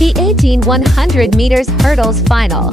The 18 100 meters hurdles final.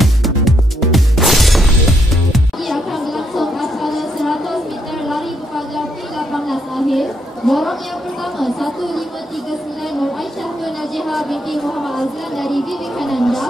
Ia akan berlangsung acara 100 meter lari berpagar P18 akhir. Lorong yang pertama 1539 Nur Aisyah Nur Najihah binti Muhammad Azlan dari Vivekananda.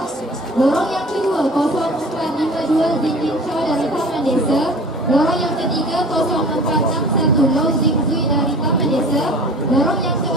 Lorong yang kedua 0452 Xynlnn Chow dari Taman Desa. Lorong yang ketiga 0461 Low Xing Yue dari Taman Desa. Lorong yang keempat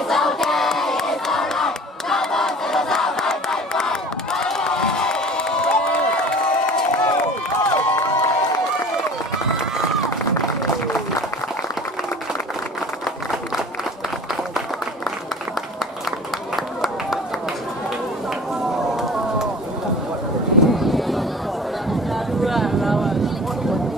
exalta.